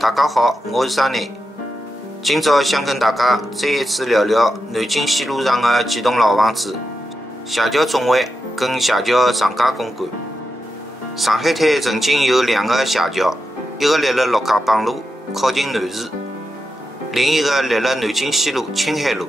大家好，我是山内。今朝想跟大家再一次聊聊南京西路上的几栋老房子——谢桥总会跟谢桥长家公馆。上海滩曾经有两个谢桥，一个立辣陆家浜路，靠近南市；另一个立辣南京西路青海路。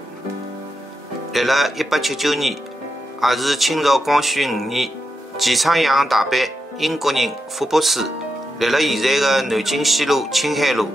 立辣一八七九年，也是清朝光绪五年，钱昌养大班英国人福布斯。立辣现在的南京西路青海路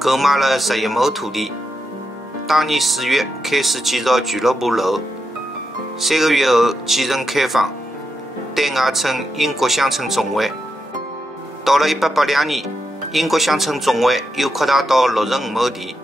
购买了十一亩土地，当年四月开始建造俱乐部楼，三个月后建成开放，对外称英国乡村总会。到了一八八两年，英国乡村总会又扩大到六十五亩地，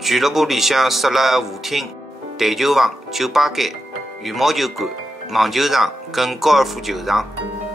俱乐部里向设了舞厅、台球房、酒吧间、羽毛球馆、网球场跟高尔夫球场。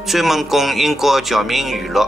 专门供英国侨民娱乐。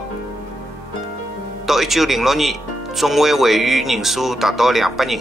到一九零六年，总会会员人数达到两百人。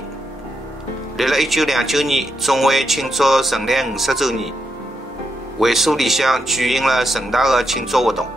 立了一九两九年，总会庆祝成立五十周年，会所里向举行了盛大的庆祝活动。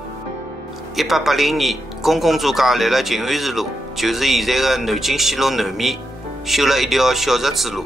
一八八零年，公共租界立了静安寺路，就是现在的南京西路南面，修了一条小石子路，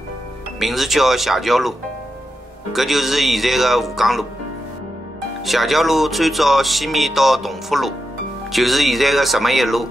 名字叫谢桥路，搿就是现在的吴江路。谢桥路最早西面到同福路，就是现在的石门一路。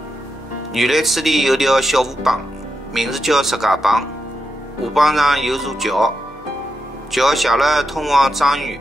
原来此地有条小河浜，名字叫石家浜。河浜上有座桥，桥斜了通往张园，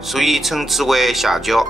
所以称之为谢桥。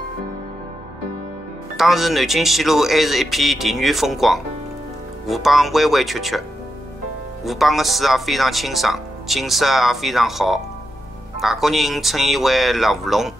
当时南京西路还是一片田园风光，河浜弯弯曲曲，河浜的水也非常清爽，景色也非常好。外国人称伊为乐湖龙。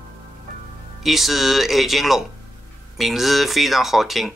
意思是爱情龙，名字非常好听，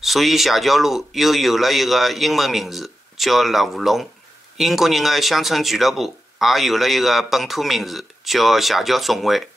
所以谢桥路又有了一个英文名字，叫乐湖龙。英国人的乡村俱乐部也有了一个本土名字，叫谢桥总会。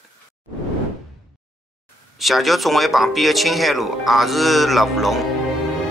谢桥总会旁边的青海路也是乐湖龙，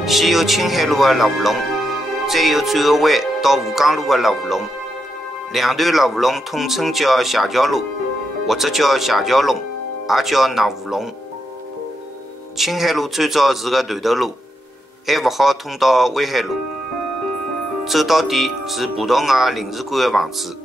先有青海路的乐湖龙，再有转个弯到吴江路的乐湖龙，两段乐湖龙统称叫谢桥路，或者叫谢桥龙。也叫纳湖龙。青海路最早是个断头路，还勿好通到威海路。走到底是葡萄牙领事馆的房子。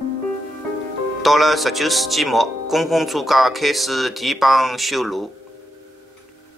到了十九世纪末，公共租界开始填帮修路，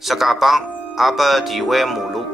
石家浜也被填为马路，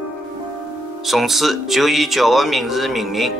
从此就以桥的名字命名，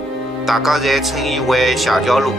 大家侪称伊为谢桥路。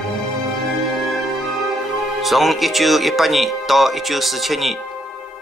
从一九一八年到一九四七年，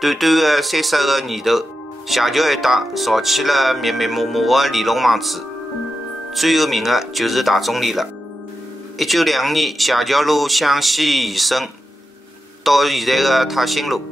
短短的三十个年头，谢桥一带造起了密密麻麻的连弄房子，最有名的就是大钟里了。一九两五年，谢桥路向西延伸到现在的泰兴路。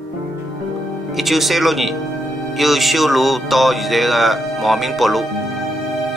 一九三六年，又修路到现在的茂名北路。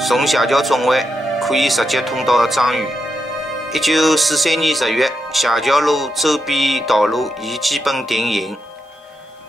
从谢桥总会可以直接通到张园。一九四三年十月，谢桥路周边道路已基本定型，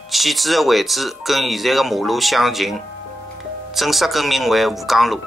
起址的位置跟现在的马路相近，正式更名为吴江路。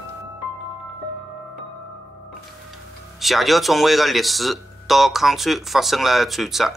谢桥总会的历史到抗战发生了转折，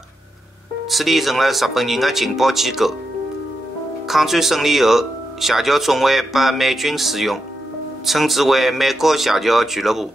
此地成了日本人的情报机构。抗战胜利后，谢桥总会被美军使用，称之为美国谢桥俱乐部。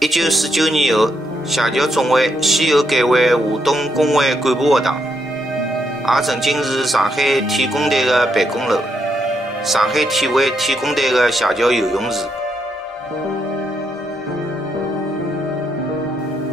一九四九年后，谢桥总会先后改为华东工会干部学堂，也曾经是上海铁工队的办公楼，上海体委铁工队的谢桥游泳池。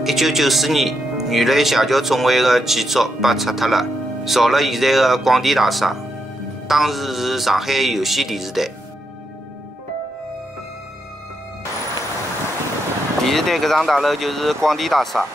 一九九四年，原来谢桥总会的建筑被拆脱了，造了现在的广电大厦，当时是上海有线电视台。电视台搿幢大楼就是广电大厦。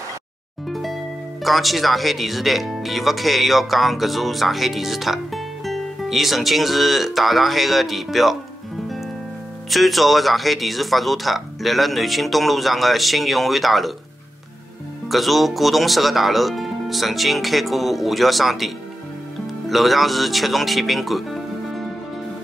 讲起上海电视台，离勿开要讲搿座上海电视塔。伊曾经是大上海的地标。最早的上海电视发射塔立辣南京东路上的新永安大楼。搿座古铜色的大楼曾经开过华侨商店，楼上是七重天宾馆。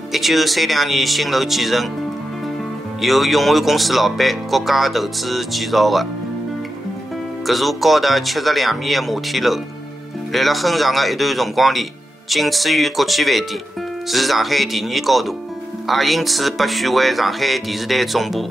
一九三两年新楼建成，由永安公司老板国家投资建造的。搿座高达七十两米的摩天楼，辣辣很长的一段辰光里，仅次于国际饭店，是上海第二高度，也因此被选为上海电视台总部。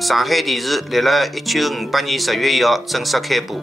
上海电视辣辣一九五八年十月一号正式开播。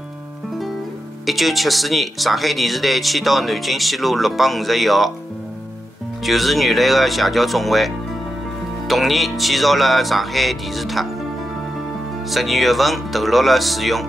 一九七四年，上海电视台迁到南京西路六百五十一号，就是原来的邪教总会。同年建造了上海电视塔，十二月份投入了使用。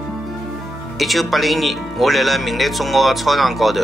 一九八零年，我辣辣明丽中学操场高头，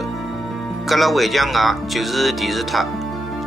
隔了围墙外就是电视塔，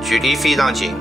距离非常近。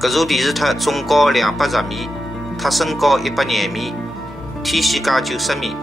搿座电视塔总高两百十米。塔身高一百廿米，天线架九十米，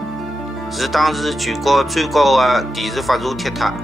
是当时全国最高的电视发射铁塔，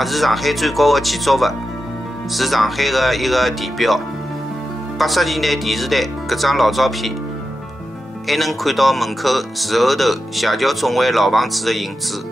也是上海最高的建筑物，是上海的一个地标。八十年代电视台搿张老照片，还能看到门口树后头斜桥总会老房子的影子。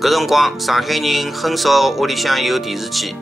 搿辰光，上海人很少屋里向有电视机，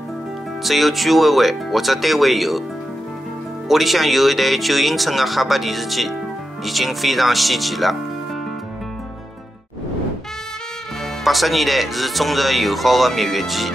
只有居委会或者单位有。屋里向有一台九英寸的黑白电视机，已经非常稀奇了。八十年代是中日友好的蜜月期，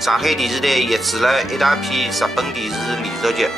上海电视台译制了一大批日本电视连续剧，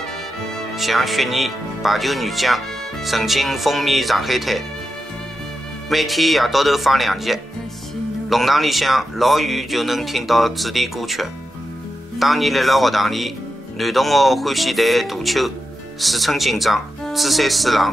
像《雪妮》《排球女将》曾经风靡上海滩。每天夜到头放两集，弄堂里向老远就能听到主题歌曲。当年辣辣学堂里。男同学欢喜弹杜秋、四寸金章、珠三四郎；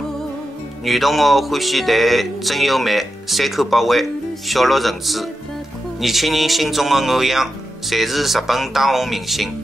女同学欢喜弹真由美、山口百惠、小鹿纯子。年轻人心中的偶像，侪是日本当红明星。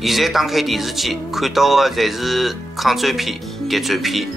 现在打开电视机，看到的侪是抗战片、谍战片。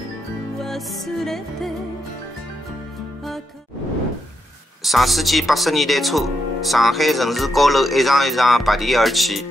上世纪八十年代初，上海城市高楼一幢一幢拔地而起。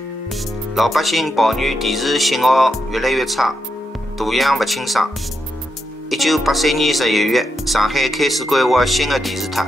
老百姓抱怨电视信号越来越差，图像勿清爽。一九八三年十一月，上海开始规划新的电视塔。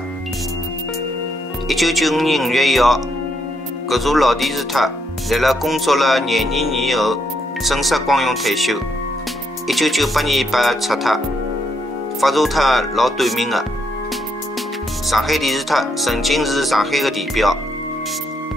一九九五年五月一号，搿座老电视塔辣辣工作了廿年年后正式光荣退休。一九九八年被拆脱，发射塔老短命的。上海电视塔曾经是上海的地标。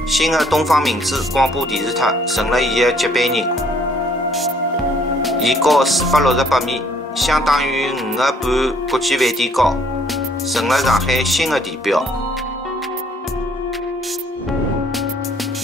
新的东方明珠广播电视塔成了伊的接班人，伊高四百六十八米，相当于五个半国际饭店高，成了上海新的地标。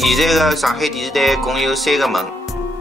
现在的上海电视台共有三个门，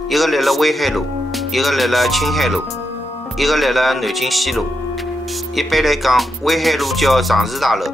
一个立了威海路，一个立了青海路，一个立了南京西路。一般来讲，威海路叫上市大楼，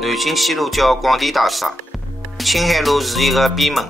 南京西路叫广电大厦。青海路是一个边门，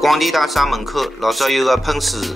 广电大厦门口老早有个喷水池，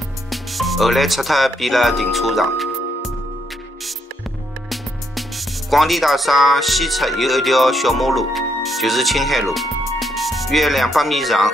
后来拆掉变了停车场。广电大厦西侧有一条小马路，就是青海路，约两百米长，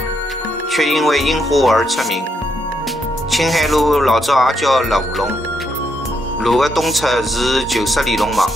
却因为樱花而出名。青海路老早也叫乐湖弄，路的东侧是旧式连龙房，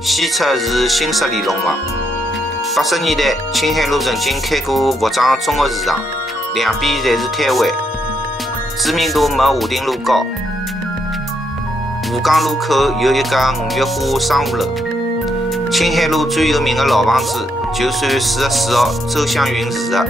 西侧是新式连龙房。八十年代，青海路曾经开过服装综合市场，两边侪是摊位，知名度没华亭路高。吴江路口有一家五月花商务楼。青海路最有名的老房子，就算四十四号周湘云住的，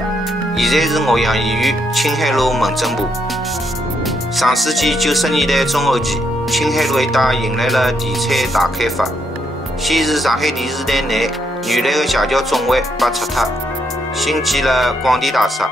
现在是岳阳医院青海路门诊部。上世纪九十年代中后期，青海路一带迎来了地产大开发，先是上海电视台内。原来的邪教总会被拆掉，新建了广电大厦。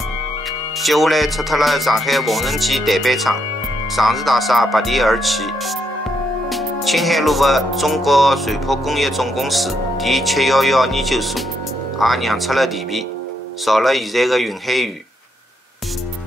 接下来拆掉了上海缝纫机台板厂，上市大厦拔地而起。青海路的中国船舶工业总公司第七幺幺研究所也让出了地皮，造了现在的云海医院。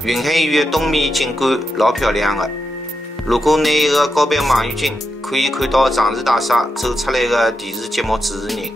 云海医院的东面景观老漂亮的，如果拿一个高倍望远镜，可以看到上市大厦走出来的电视节目主持人。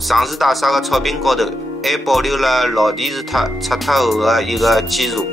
上市大厦的草坪高头还保留了老电视塔拆脱后的一个基座。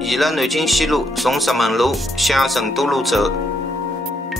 沿着南京西路从石门路向成都路走，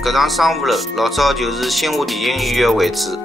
搿幢商务楼老早就是新华电影院的位置，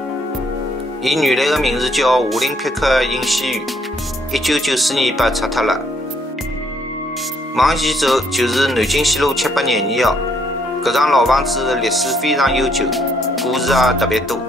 伊原来的名字叫华林匹克影戏院，一九九四年被拆脱了。往前走就是南京西路七百廿二号，搿幢老房子历史非常悠久，故事也特别多，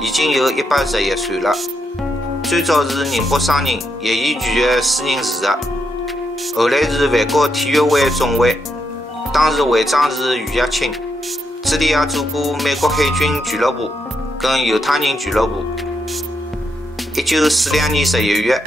已经有一百十一岁了。最早是宁波商人叶宜全的私人住宅，后来是万国体育会总会，当时会长是余亚清。这里也做过美国海军俱乐部跟犹太人俱乐部。一九四两年十一月，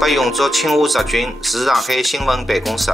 被用作清华日军驻上海新闻办公室。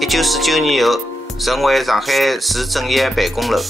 一九四九年后，成为上海市政协办公楼、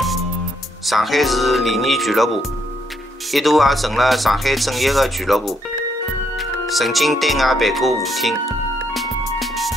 上海市联谊俱乐部，一度也成了上海政协的俱乐部。曾经对外办过舞厅。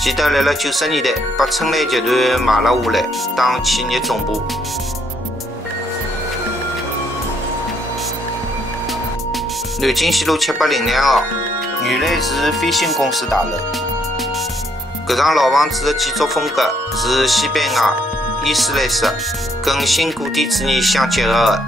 记得辣辣九十年代，把春兰集团买了下来当企业总部。南京西路七百零两号，原来是飞星公司大楼。搿幢老房子的建筑风格是西班牙伊斯兰式跟新古典主义相结合的，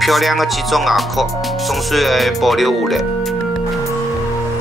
漂亮的建筑外壳总算还保留下来。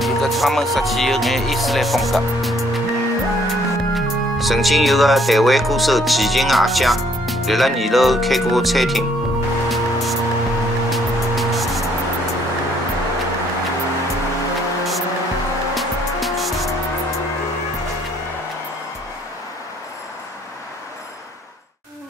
伊个窗门设计有眼伊斯兰风格。曾经有个台湾歌手齐秦阿姐，立辣二楼开过餐厅。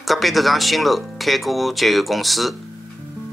隔壁这幢新楼开过集邮公司，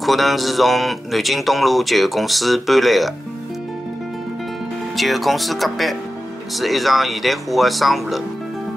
可能是从南京东路集邮公司搬来的。集邮公司隔壁是一幢现代化的商务楼。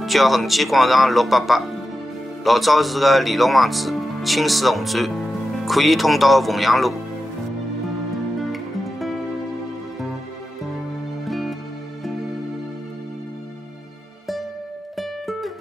叫恒基广场六八八，老早是个联络房子，青丝红砖，可以通到凤阳路。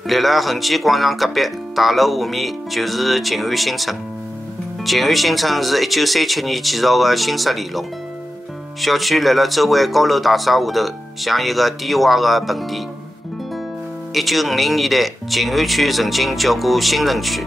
立辣恒基广场隔壁大楼下面就是静安新村。静安新村是一九三七年建造的新式联弄，小区立辣周围高楼大厦下头，像一个低洼的盆地。一九五零年代，静安区曾经叫过新城区。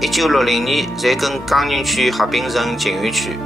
一九六零年才跟江宁区合并成静安区。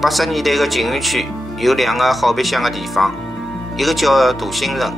八十年代的静安区有两个好白相的地方，一个叫大新城，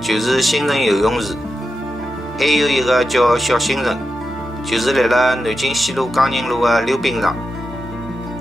就是新城游泳池；还有一个叫小新城，就是辣辣南京西路江宁路的溜冰场。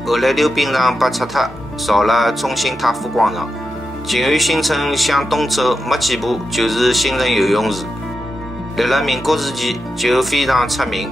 后来溜冰场被拆脱，造了中心太湖广场。静安新村向东走没几步就是新城游泳池。辣辣民国时期就非常出名，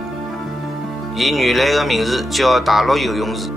伊原来的名字叫大陆游泳池，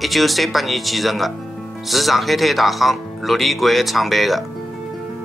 一九三八年建成的，是上海滩大亨陆连贵创办的。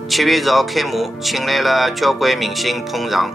七月十号开幕，请来了交关明星捧场，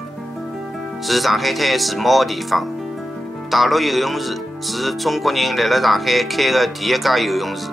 是上海滩时髦的地方。大陆游泳池是中国人辣辣上海开的第一家游泳池，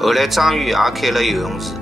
后来张裕也开了游泳池，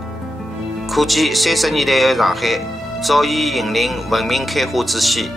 可见三十年代的上海。早已引领文明开化之先。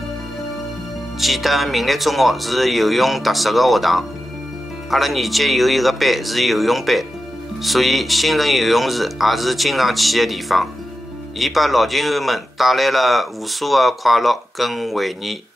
记得明立中学是游泳特色的学堂，阿拉年级有一个班是游泳班，所以新城游泳池也是经常去的地方。伊拨老静安们带来了无数的快乐跟回忆。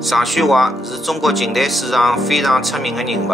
常旭华是中国近代史上非常出名的人物，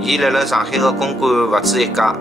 伊辣辣上海的公馆勿止一家。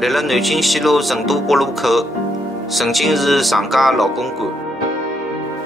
辣辣南京西路成都北路口，曾经是上家老公馆。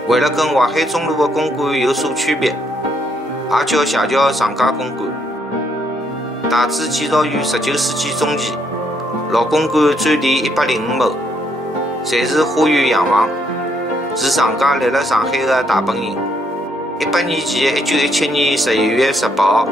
为了跟淮海中路的公馆有所区别，也叫谢桥上家公馆。大致建造于十九世纪中期，老公馆占地一百零五亩，侪是花园洋房，是上家辣辣上海的大本营。一百年前一九一七年十一月十八号，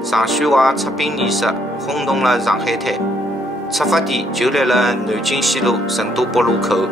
常旭华出兵仪式，轰动了上海滩。出发点就辣辣南京西路成都北路口。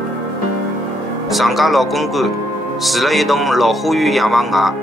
常家老公馆住了一栋老花园洋房外，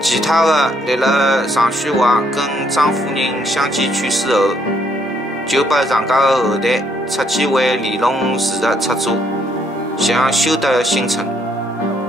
其他的辣辣常旭华跟张夫人相继去世后，就把常家的后代拆迁为联弄住宅出租，像修德新村，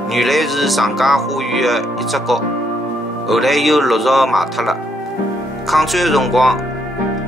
原来是常家花园的一只角，后来又陆续卖脱了。抗战辰光。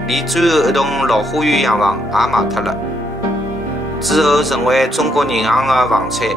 连最后一栋老花园洋房也卖脱了，之后成为中国银行的房产。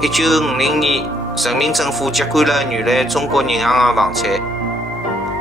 一九五零年，人民政府接管了原来中国银行的房产，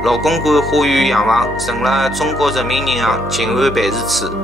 老公馆花园洋房成了中国人民银行静安办事处。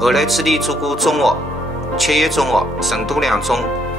后来此地做过中学、七一中学、成都两中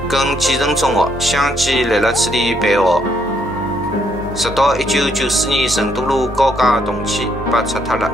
跟建成中学相继来了此地办学。直到一九九四年成都路高架动迁被拆脱了，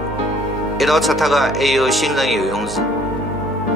一道拆脱的还有新城游泳池。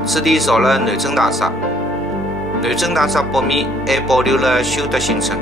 此地造了南镇大厦，南镇大厦北面还保留了修德新村，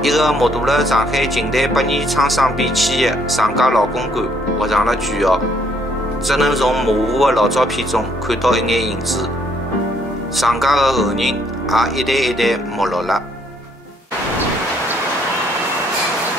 一个目睹了上海近代百年沧桑变迁的上家老公馆画上了句号，只能从模糊的老照片中看到一眼影子。上家的后人也一代一代没落了。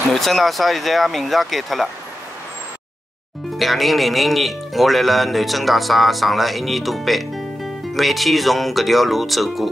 南镇大厦现在也名字也改脱了。两零零零年，我来了南镇大厦上了一年多班。每天从搿条路走过，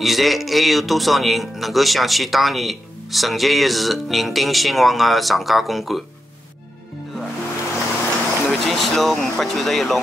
现在还有多少人能够想起当年盛极一时、人丁兴旺的上家公馆？南京西路五百九十一弄，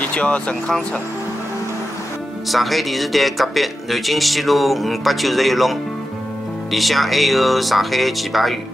伊叫陈康村。上海电视台隔壁南京西路五百九十一弄，里向还有上海棋牌院，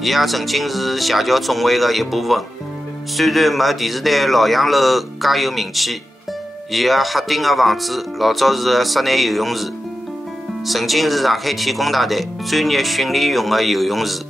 伊也曾经是邪教总会的一部分。虽然没电视台老洋楼介有名气。伊个黑顶个房子老早是个室内游泳池，曾经是上海体工大队专业训练用个游泳池。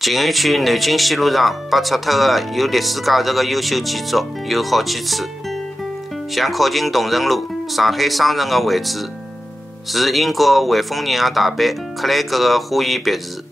静安区南京西路上被拆脱个有历史价值个优秀建筑有好几处，像靠近同仁路、上海商城个位置，是英国汇丰银行大班克莱格的花园别墅。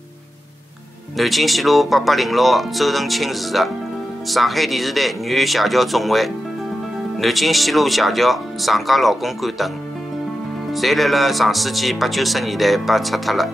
南京西路八百零六号周成清祠个。上海电视台女邪教总会、南京西路邪教、上家老公馆等，侪辣辣上世纪八九十年代被拆脱了。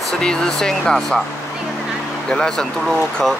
此地是三大厦，辣辣成都路口。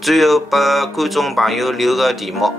最后拨观众朋友留个题目：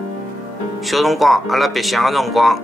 小辰光阿拉白相个辰光，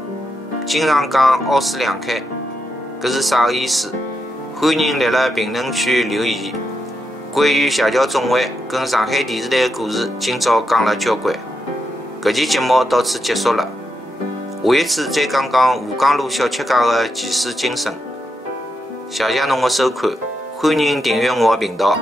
经常讲奥斯两开，搿是啥个意思？欢迎辣辣评论区留言。关于邪教总会跟上海电视台的故事，今朝讲了交关。搿期节目到此结束了，下一次再讲讲吴江路小吃街的前世今生。谢谢侬的收看，欢迎订阅我的频道，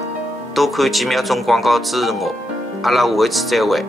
多看几秒钟广告支持我。阿拉下一次再会。